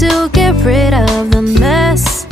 to get rid of the mess.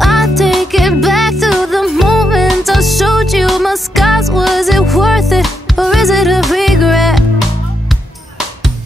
I take it back to the moment I showed you my scars. Was it worth it or is it a regret?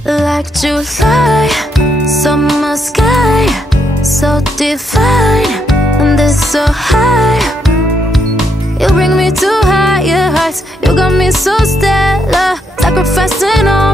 Like July, summer sky So divine, and this so high. You bring me to higher heights. You got me so stellar Sacrificing all.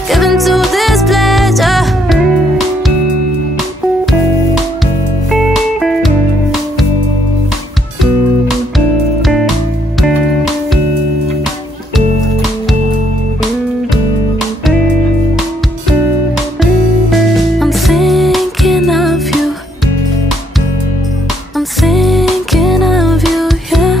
I'm thinking of you, yeah.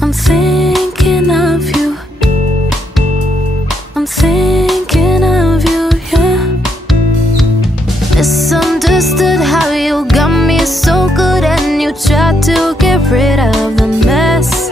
I'm thinking of you. I'm thinking of you, yeah. Misunderstood how you got me so good and you tried to get rid of the mess.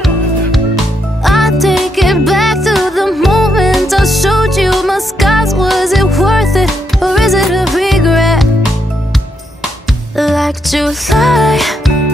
I take it back to the moment I showed you my scars. Like July,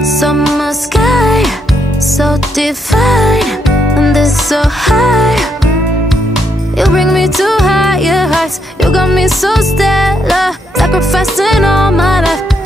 summer sky, so divine, and this so high. You bring me to higher heights. You got me so stellar, sacrificing all my life.